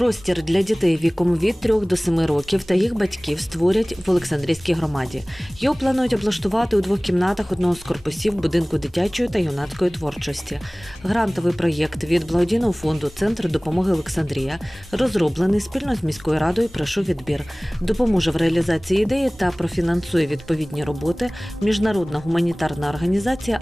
Простір для дітей віком від 3 до 7 років та їх батьків створять в Олександрійській громаді. Його планують облаштувати у двох кімнатах одного з корпусів будинку дитячої та юнацької творчості. Грантовий проєкт від благодійного фонду Центр допомоги Олександрія розроблений спільно з міською радою. Пройшов відбір. Допоможе в реалізації ідеї та профінансує відповідні роботи міжнародна гуманітарна організація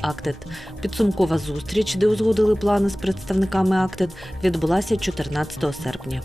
Актет. Підсумкова зустріч, де узгодили плани з представниками Актет, відбулася 14 серпня.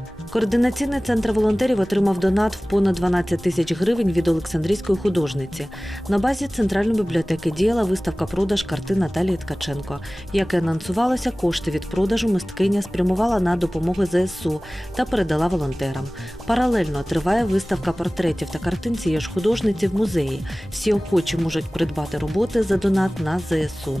Координаційний центр волонтерів отримав донат в понад 12 тисяч гривень від Олександрійської художниці. На базі центральної бібліотеки діяла виставка продаж картин Наталії Ткаченко. Як і анонсувалося, кошти від продажу мисткиня спрямувала на допомогу ЗСУ та передала волонтерам. Паралельно триває виставка портретів та картин цієї ж художниці в музеї. Всі охочі можуть придбати роботи за донат на ЗСУ.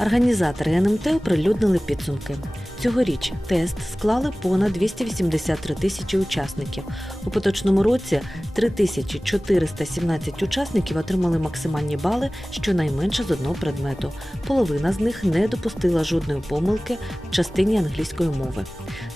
Організатори НМТ оприлюднили підсумки. Цьогоріч тест склали понад 283 тисячі учасників. У поточному році 3417 учасників отримали максимальні бали щонайменше з одного предмету. Половина з них не допустила жодної помилки в частині англійської мови.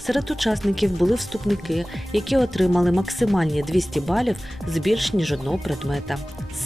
Серед учасників були вступники, які отримали максимальні 200 балів з більш ніж одного предмета.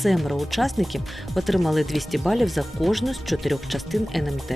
Семеро учасників отримали 200 балів за кожну з чотирьох частин НМТ.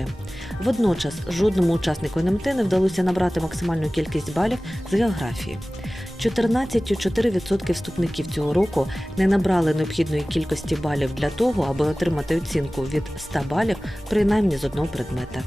Водночас жодному учаснику НМТ не вдалося набрати максимальну кількість балів з географії. 14,4% вступників цього року не набрали необхідної кількості балів для того, аби отримати оцінку від 100 балів принаймні з одного предмета.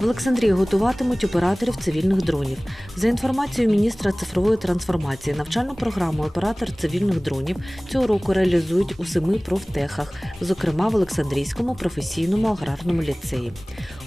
В Олександрії готуватимуть операторів цивільних дронів. За інформацією міністра цифрової трансформації, навчальну програму оператор цивільних дронів цього року реалізують у семи профтехах, зокрема в Олександрійському професійному аграрному ліцеї.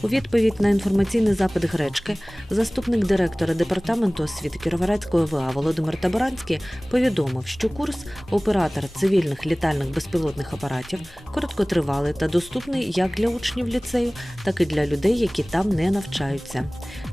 У відповідь на інформаційний запит Гречки, заступник директора департаменту освіти Кіровоградської ОВА Володимир Табаранський повідомив, що курс оператор цивільних літальних безпілотних апаратів короткотривалий та доступний як для учнів ліцею, так і для людей, які там не навчаються.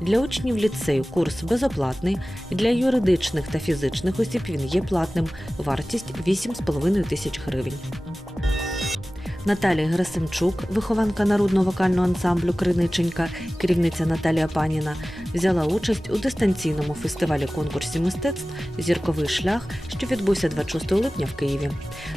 Для учнів ліцею курс безоплатний, для юридичних та фізичних осіб він є платним. Вартість 8,5 тисяч гривень. Наталія Герасимчук, вихованка народного вокального ансамблю Криниченька, керівниця Наталія Паніна, взяла участь у дистанційному фестивалі конкурсі мистецтв Зірковий шлях, що відбувся 26 липня в Києві.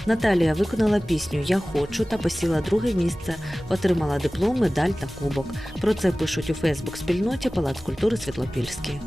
Наталія виконала пісню Я хочу та посіла друге місце, отримала диплом, медаль та кубок. Про це пишуть у Фейсбук-спільноті Палац культури Світлопільський.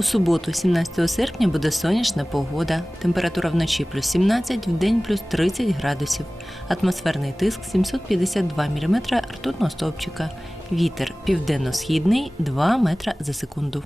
У суботу, 17 серпня, буде сонячна погода. Температура вночі плюс 17, в день плюс 30 градусів. Атмосферний тиск 752 мм ртутного стовпчика. Вітер південно-східний 2 метра за секунду.